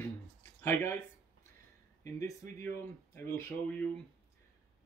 Hi guys, in this video I will show you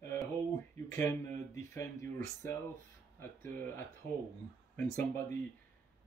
uh, how you can uh, defend yourself at, uh, at home when somebody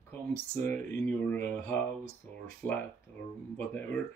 comes uh, in your uh, house or flat or whatever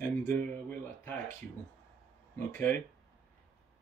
and uh, will attack you. Okay,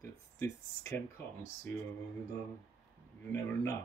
That's, this can come. So you, don't, you never know.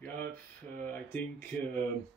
You have, I think,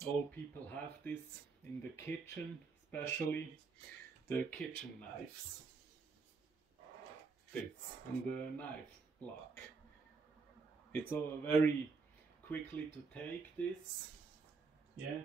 all people have this in the kitchen especially the kitchen knives. This and the knife block. It's all very quickly to take this. Yeah,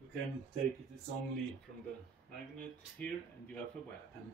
you can take this only from the magnet here and you have a weapon.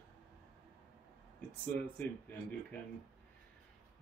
It's uh, simple and you can,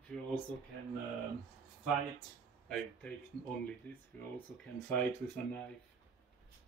if you also can um, fight, I take only this, you also can fight with a knife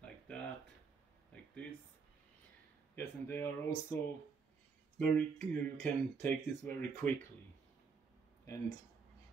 like that like this. Yes, and they are also very, you can take this very quickly. And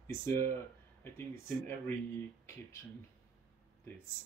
it's, uh, I think it's in every kitchen, this.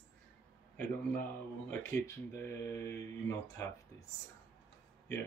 I don't know a kitchen they you not have this. Yeah,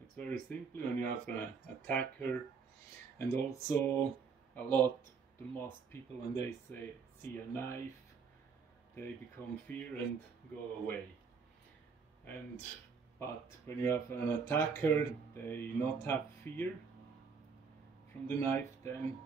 it's very simple when you have an attacker and also a lot, the most people when they say see a knife, they become fear and go away and but when you have an attacker they not have fear from the knife then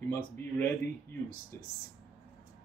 you must be ready. Use this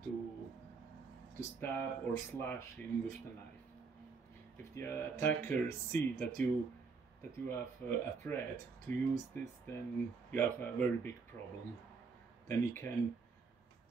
to to stab or slash him with the knife. If the attacker see that you that you have a threat to use this then you have a very big problem. Then he can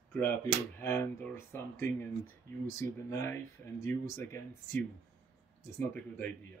grab your hand or something and use you the knife and use against you it's not a good idea.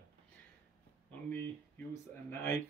Only use a knife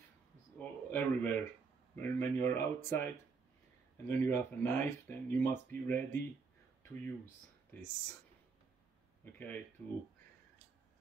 everywhere. When, when you are outside and when you have a knife, then you must be ready to use this. Okay, to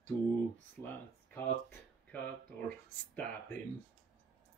to slice, cut, cut or stab him.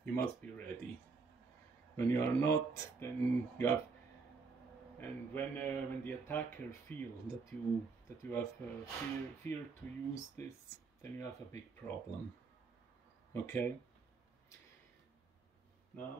You must be ready. When you are not, then you have and when uh, when the attacker feels that you that you have uh, fear fear to use this then you have a big problem. Okay? Now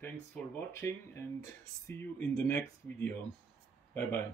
thanks for watching and see you in the next video. Bye bye